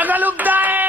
Agalugdae!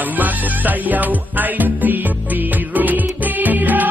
Ang magsayaw ay bibiro. Bibiro!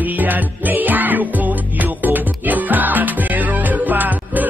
Liyan, liyan. Yuko, yuko. Yuko. At meron pa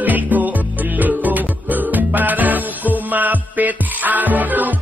liko, liko. Parang kumapit ang tuko.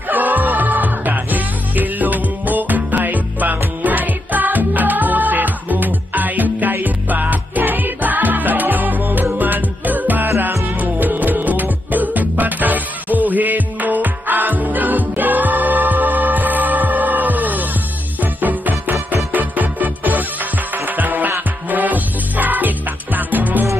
tick tock tock.